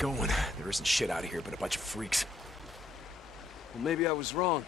going. There isn't shit out of here but a bunch of freaks. Well, maybe I was wrong.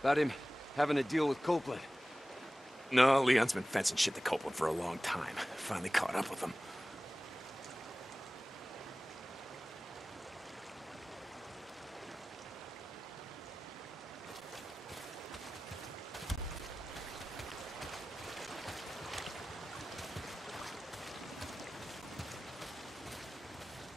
About him having a deal with Copeland. No, Leon's been fencing shit to Copeland for a long time. Finally caught up with him.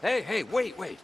Hey, hey, wait, wait.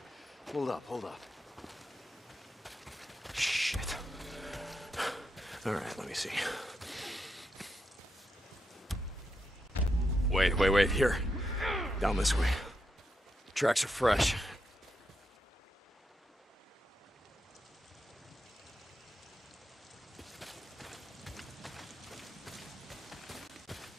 Hold up, hold up. Shit. All right, let me see. Wait, wait, wait. Here. Down this way. Tracks are fresh.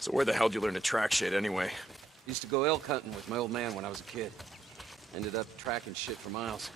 So where the hell did you learn to track shit anyway? Used to go elk hunting with my old man when I was a kid. Ended up tracking shit for miles.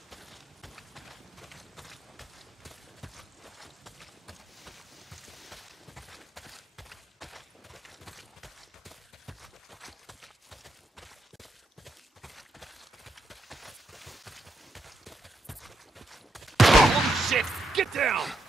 Holy shit! Get down!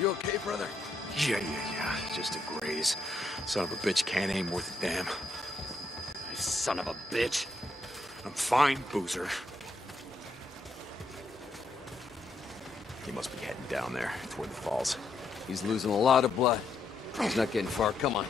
You okay, brother? Yeah, yeah, yeah. Just a graze. Son of a bitch can't aim worth a damn. Son of a bitch. I'm fine, Boozer. He must be heading down there, toward the falls. He's losing a lot of blood. He's not getting far. Come on.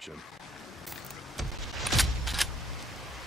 Jim.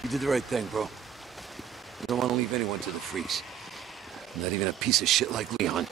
You did the right thing, bro. I don't want to leave anyone to the freaks. Not even a piece of shit like Leon.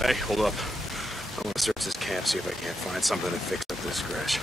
Hey, hold up. I want to search this camp, see if I can't find something to fix up this crash.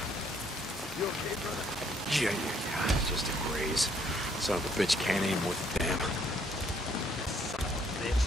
You okay, brother? Yeah, yeah, yeah. Just a graze. Son of a bitch can't aim worth a damn. Bitch.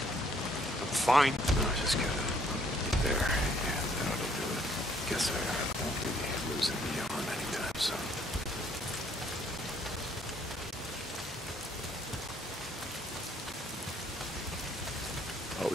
I'm fine. No, I just gotta get there. Yeah, that ought to do it. Guess I won't be losing Leon anytime soon.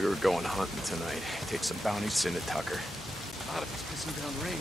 We were going hunting tonight. Take some bounties into Tucker. God, if it's pissing down rain.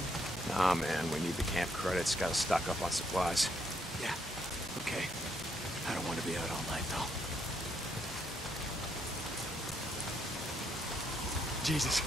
Nah, man, we need the camp credits. Gotta stock up on supplies. Yeah, okay. I don't want to be out all night, though. Jesus.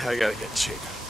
I gotta get in shape.